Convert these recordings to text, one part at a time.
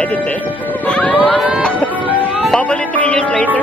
edit it, probably three years later.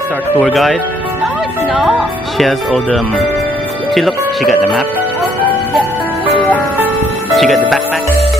It's our tour guide. no, it's not. She has all the. Um, she look. She got the map. She got the backpack.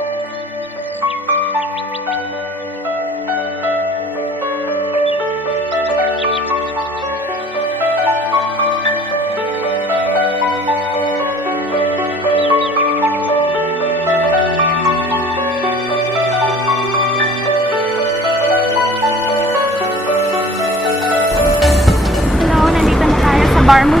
bar mo.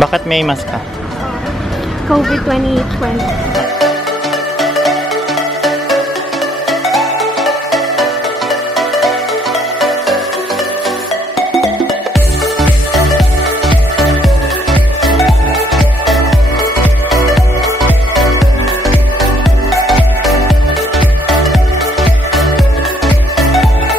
Bakit may mask ka? COVID 2020.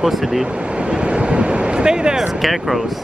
Supposed to do? Stay there. Scarecrows.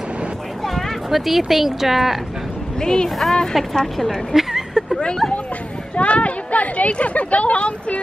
What do you think, Ja? Lee, ah, spectacular. Great. Ja, you've got Jacob to go home to.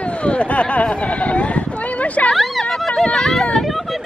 Uy, masyadong nakakawala.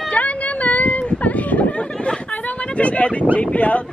Ja naman. I don't wanna Just edit JP out.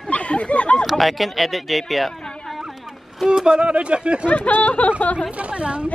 I can edit JP out. Oh, bala ka na dyan. Isa pa lang.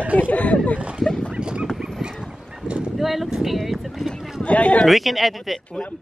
Do I look scared? Yeah, you're We can edit it. We- Relax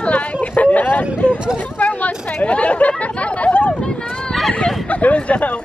lang. Yeah. Just for one second. Yun dyan. Oh.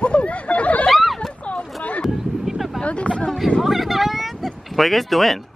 What are you guys doing?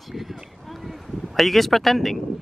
Are you guys pretending?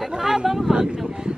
Mahabang hug naman.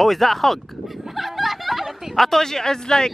Oh, is that hug? I thought she was like,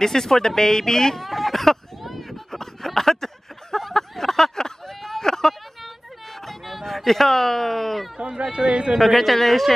this is for the baby. Yo! Congratulations. Congratulations!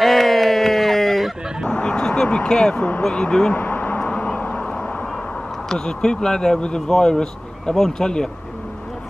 Hey! You just got to be careful what you're doing. Because there's people out there with the virus, they won't tell you.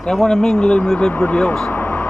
They want to mingle in with everybody else.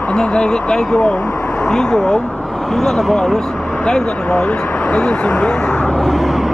And then they, they go home, you go home, you've got the virus, they've got the virus, they get. Did we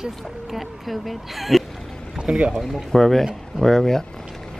just get COVID? Gonna get home. Where are we? Where are we at?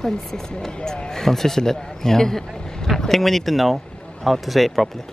Consistent. Consistent. Yeah. I think we need to know how to say it properly.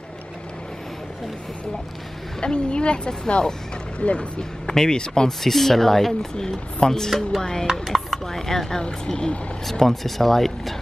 I mean, you let us know. Let me see. Maybe sponsisalite. Spons- C-O-N-T-C-Y-S-Y-L-L-T-E. Sponsisalite.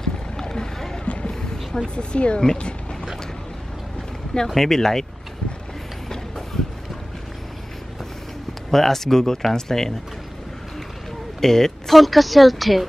Consistent. Mi- No. Maybe light. Well, ask Google Translate. It. Tonkaselte.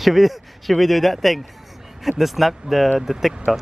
Should we should we do that thing? The snap the the TikTok.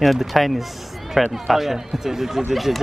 You know the Chinese trend Oh fashion. yeah.